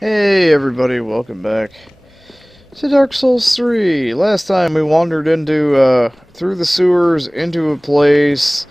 Hey everybody, welcome back to Dark Souls 3. Last time we wandered into, uh, through the sewers into a place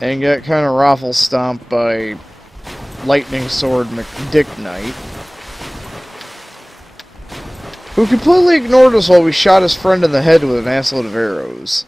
and got kind of raffle stomped by Lightning Sword McDick Knight. Who completely ignored us while we shot his friend in the head with an assload of arrows.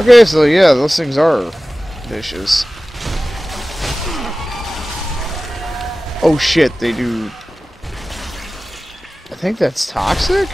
Okay, so yeah, those things are vicious. Oh shit, they do... I think that's toxic?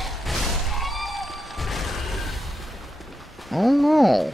Oh no.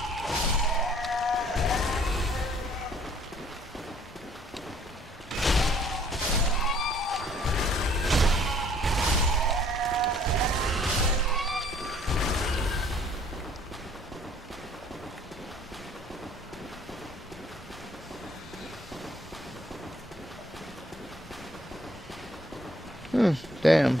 Hmm, damn.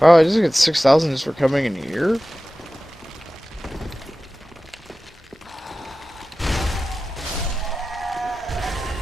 Wow, I just get 6,000 just for coming in here?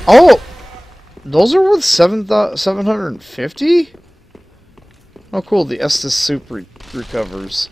Oh! Those are worth 7, 750? Oh cool, the Estus soup re recovers.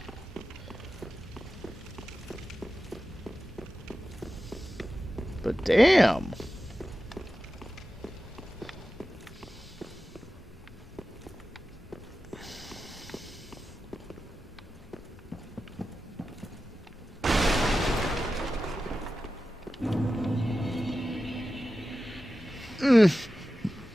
But damn!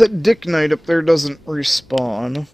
That Dick Knight up there doesn't respawn.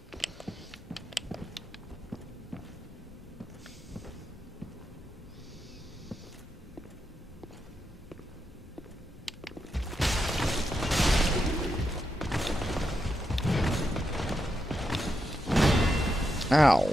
Ow.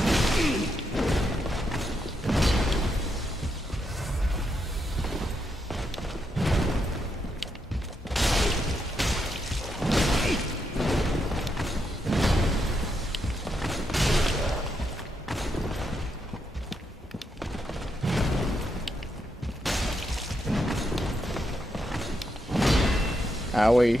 I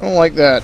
don't like that.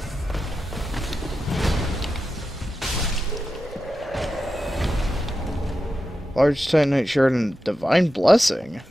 Large Titanite Shard and Divine Blessing.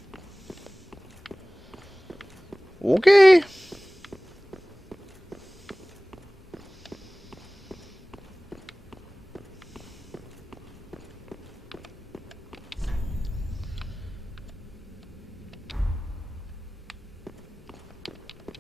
Okay.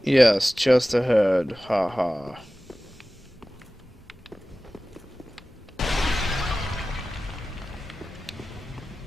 Yes, just ahead. Ha ha.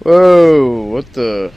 Whoa, what the...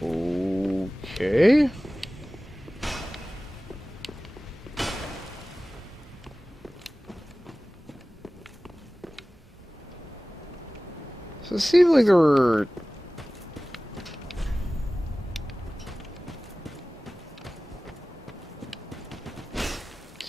Okay... So it seemed like there were...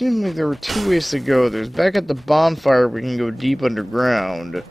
Like there were two ways to go. There's back at the bonfire we can go deep underground.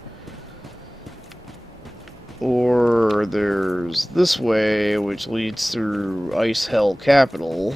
Or there's this way, which leads through Ice Hell Capital.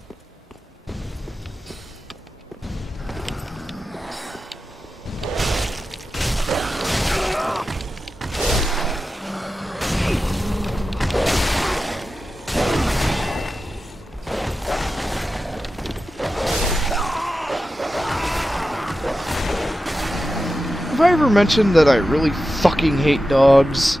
Have I ever mentioned that I really fucking hate dogs?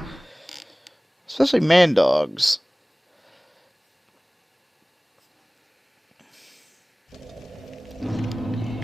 Especially man dogs.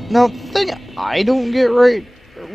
Now, the thing I don't get right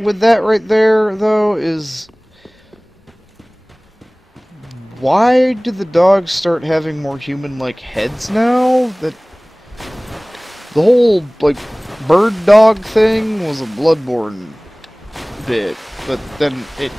with that right there, though, is why do the dogs start having more human-like heads now? That the whole like bird dog thing was a Bloodborne bit, but then it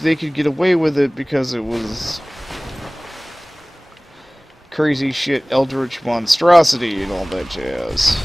they could get away with it because it was crazy shit eldritch monstrosity and all that jazz.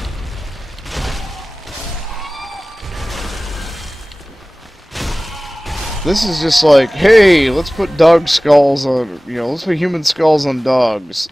This is just like, hey, let's put dog skulls on, you know, let's put human skulls on dogs.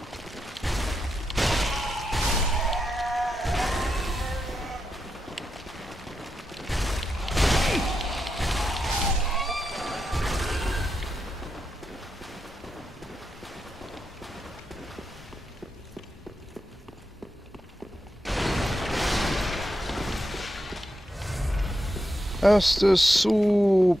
Estus soup.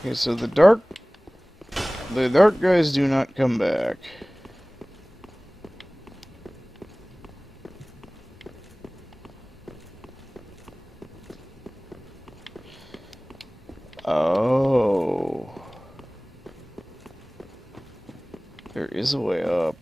Okay, so the dark the dark guys do not come back. Oh. There is a way up.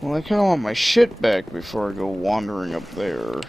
Well, I kind of want my shit back before I go wandering up there.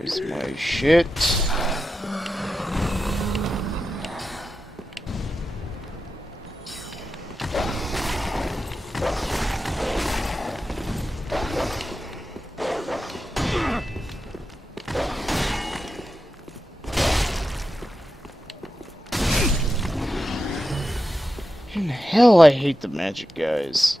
In hell, I hate the magic guys.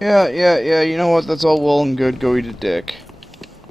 Yeah, yeah, yeah, you know what? That's all well and good. Go eat a dick.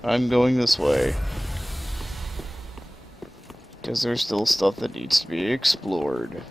I'm going this way. Because there's still stuff that needs to be explored.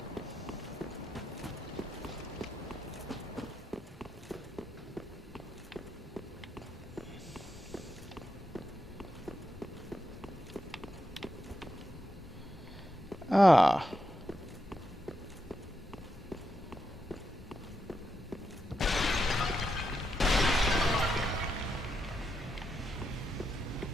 Ah.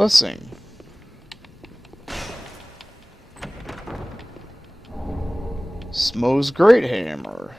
blessing. Smough's Great Hammer.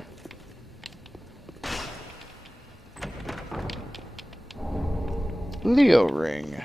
Leo Ring.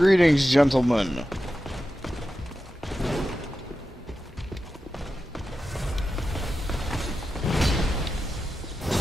Greetings, gentlemen.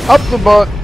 Up the butt.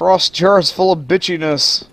Frost jars full of bitchiness.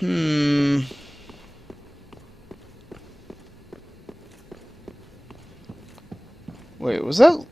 Hmm. Wait, was that...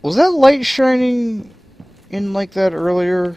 Was that light shining in like that earlier?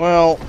Well,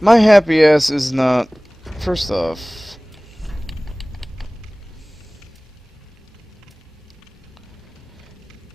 my happy ass is not. First off,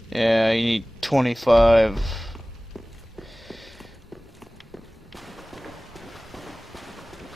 yeah, you need 25.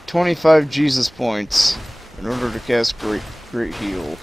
Twenty-five Jesus points in order to cast Great Great Heal.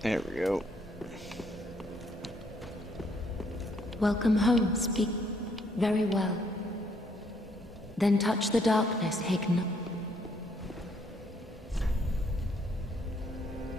There we go. Welcome home, speak very well. Then touch the darkness, Hign.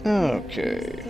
Okay.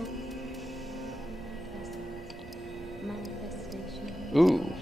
Ooh.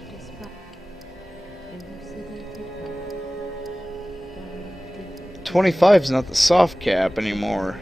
25 is not the soft cap anymore.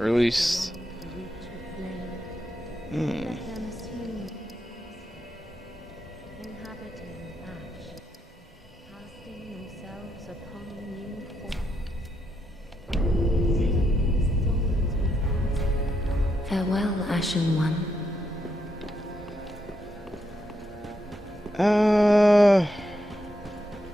Or at least.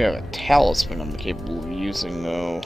Think I have a talisman I'm capable of using, though.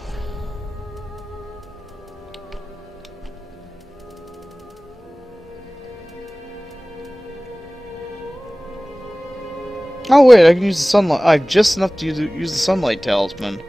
Oh wait, I can use the sunlight. I have just enough to use, use the sunlight talisman.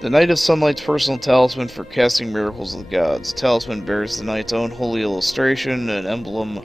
The Knight of Sunlight's personal talisman for casting miracles of the gods. The talisman bears the knight's own holy illustration, an emblem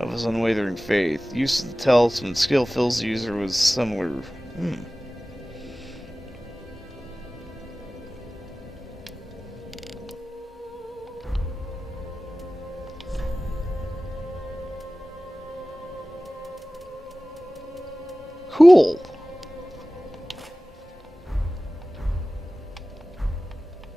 of his unwavering faith. Use of the talisman skill fills the user with similar. Hmm. Cool.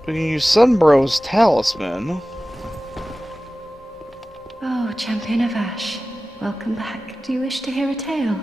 We can use Sunbrow's talisman. Champion of Ash. Welcome back. Do you wish to hear a tale?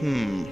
Hmm.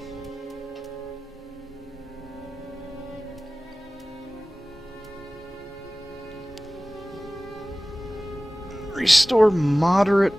Restore moderate.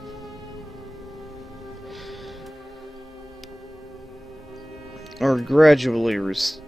Or gradually rest.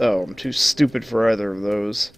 Oh, I'm too stupid for either of those.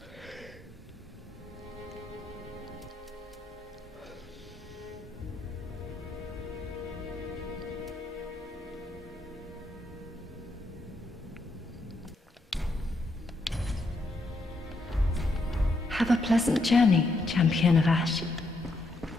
Have a pleasant journey, Champion of Ash.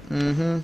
Mm-hmm.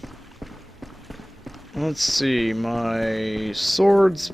Let's see, my sword's...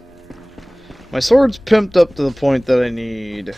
My sword's pimped up to the point that I need.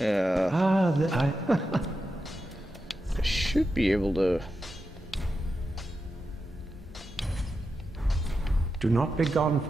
Yeah, Ah, the, I, I should be able to... do not be gone.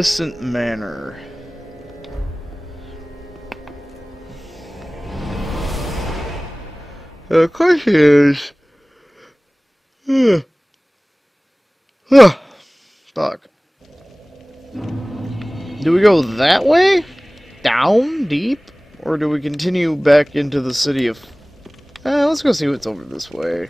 Distant Manor. The question is... Huh. Fuck. Do we go that way? Down? Deep? Or do we continue back into the city of... Uh, let's go see what's over this way.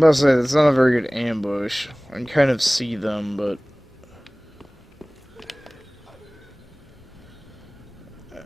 I'm about to say, that's not a very good ambush. I can kind of see them, but...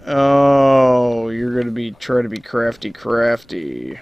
Oh, you're gonna be trying to be crafty crafty.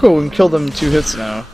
Cool, we can kill them two hits now.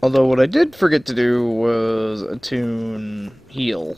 Although what I did forget to do was attune heal,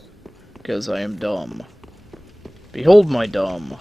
because I am dumb. Behold my dumb.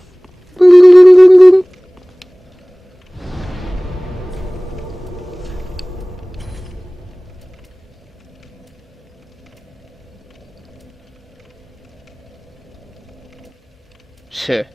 Shit.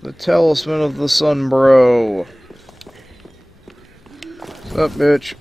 The talisman of the sun, bro. What's up, bitch?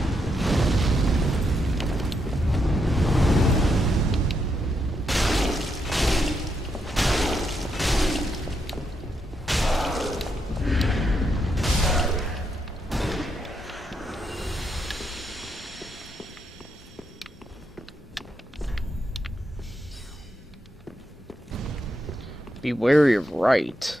Be wary of right.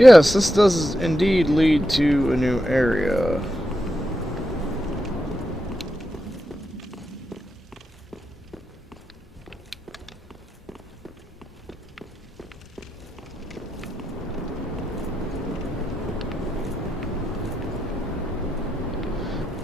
Yes, this does indeed lead to a new area.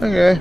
Okay.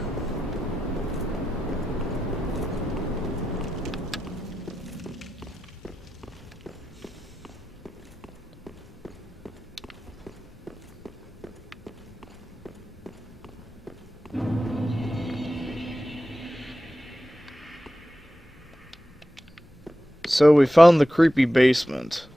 So we found the creepy basement.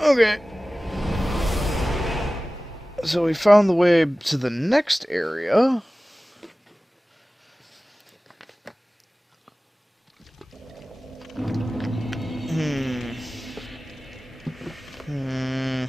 Okay. So we found the way to the next area. Hmm.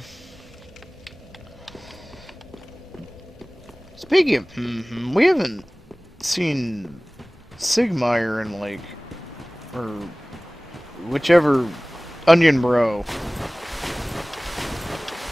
Speaking of, hmm, we haven't seen Sigmire in like, or whichever Onion Bro.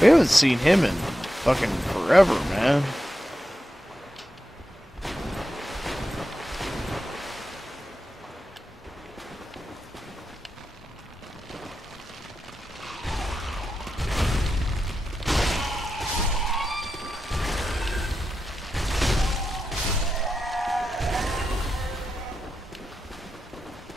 We haven't seen him in fucking forever, man.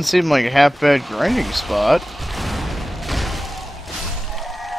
Doesn't seem like a half bad grinding spot.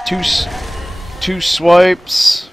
Two, two swipes,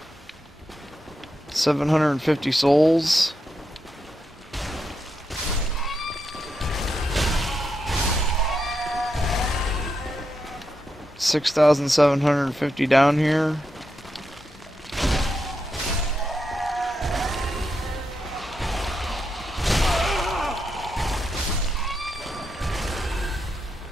750 souls. Six thousand seven hundred and fifty down here.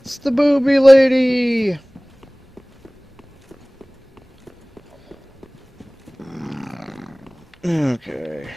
It's the booby lady. Okay.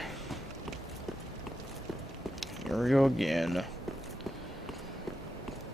Here we go again.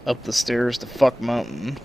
Up the stairs to fuck mountain.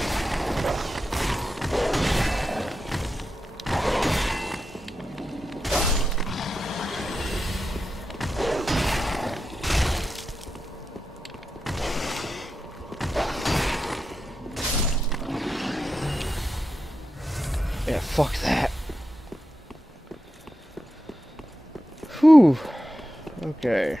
Okay.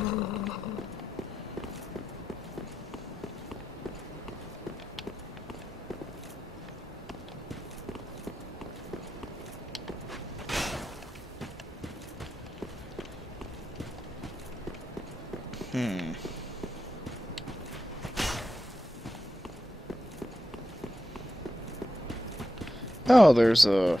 Oh, there's a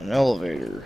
an elevator.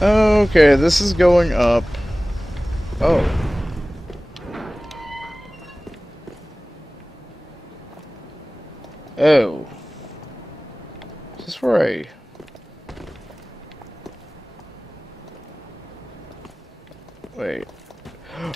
Okay, this is going up. Oh. Oh. Is this where I... Wait.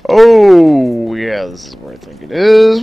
Oh, yeah, this is where I think it is.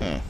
Huh.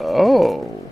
Oh.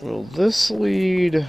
Will this lead...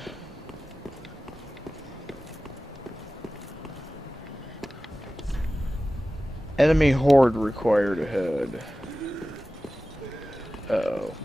Enemy horde required ahead. Uh oh.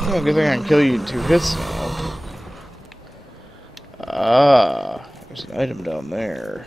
Oh, good thing I can kill you in two hits now. Ah, there's an item down there.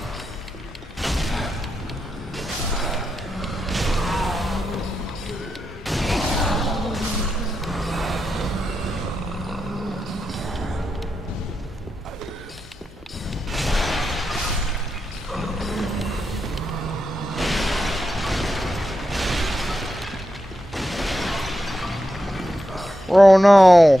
Oh no!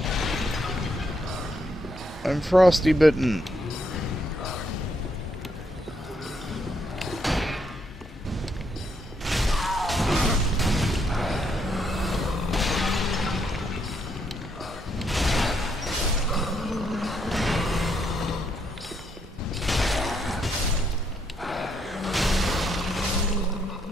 I'm frosty bitten.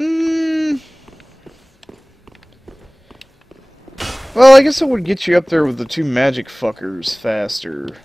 Mm. Well, I guess it would get you up there with the two magic fuckers faster.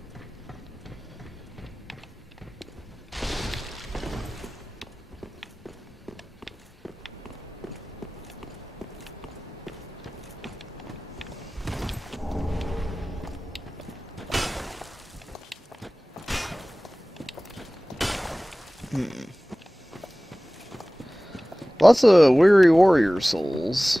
Lots of weary warrior souls.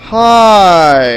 Hi!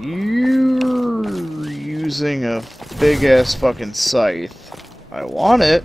You're using a big ass fucking scythe. I want it.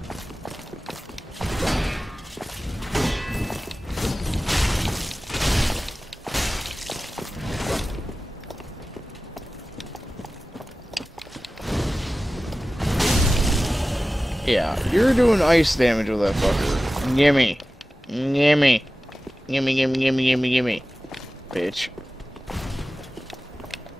Yeah, you're doing ice damage with that fucker. Gimme. Gimme. Gimme, gimme, gimme, gimme, gimme. Bitch.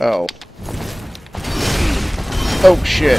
Oh. Oh, shit.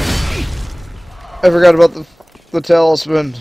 I forgot about the, the talisman.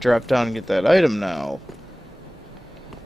Drop down and get that item now.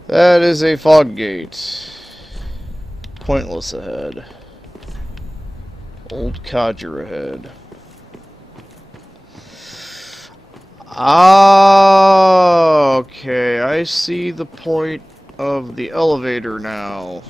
That is a fog gate. Pointless ahead. Old codger ahead. Ah, okay. I see the point of the elevator now.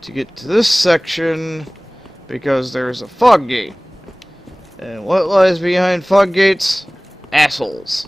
To get to this section, because there's a fog gate. And what lies behind fog gates? Assholes.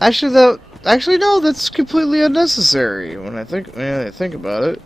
Actually, that actually no, that's completely unnecessary when I think when I think about it.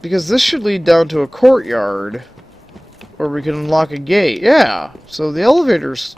Because this should lead down to a courtyard where we can unlock a gate. Yeah. So the elevators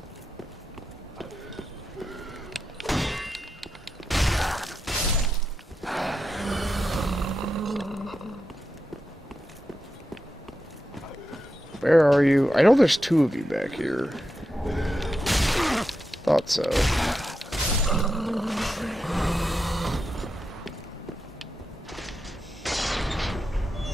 Where are you? I know there's two of you back here. Thought so.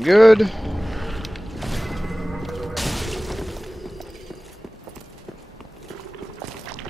Good?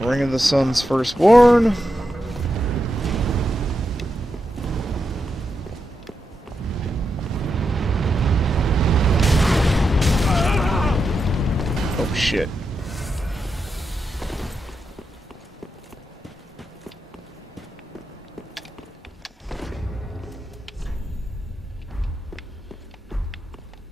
Ring of the Sun's Firstborn.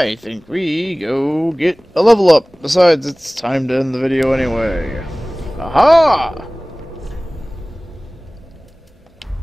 I think we go get a level up. Besides, it's time to end the video anyway. Aha!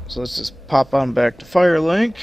So let's just pop on back to Firelink.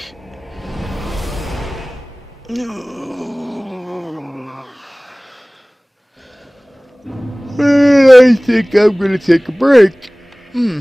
I think I'm gonna take a break. Hmm.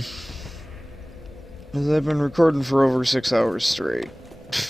As I've been recording for over six hours straight.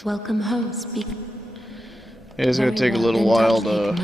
Welcome home, speak. It is gonna take a little while to,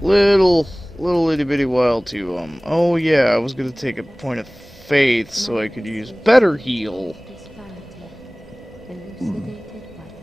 little, little itty bitty while to, um, oh yeah, I was gonna take a point of faith so I could use better heal.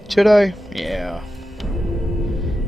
Should I? Yeah.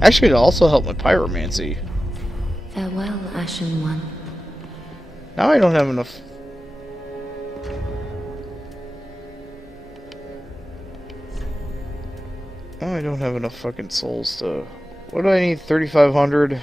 Actually, it also helped my pyromancy. Farewell, Ashen One. Now I don't have enough. I don't have enough fucking souls to. What do I need? 3,500? I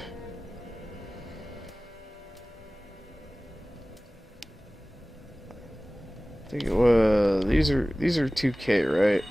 think it was. These are these are 2K, right?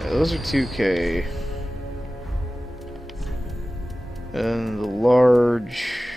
Yeah, those are 2K. And the large.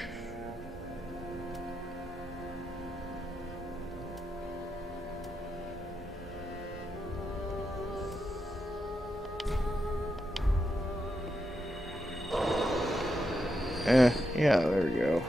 Yeah, there we go.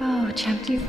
Oh, champ, do you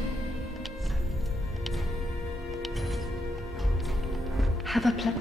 have a pl-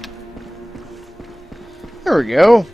There we go.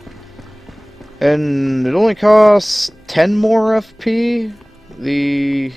And it only costs 10 more FP. The...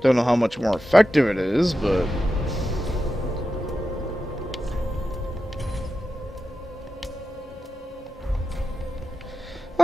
Don't know how much more effective it is, but...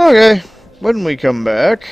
Okay, when we come back,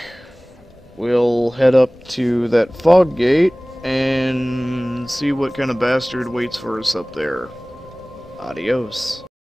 we'll head up to that fog gate and see what kind of bastard waits for us up there. Adios.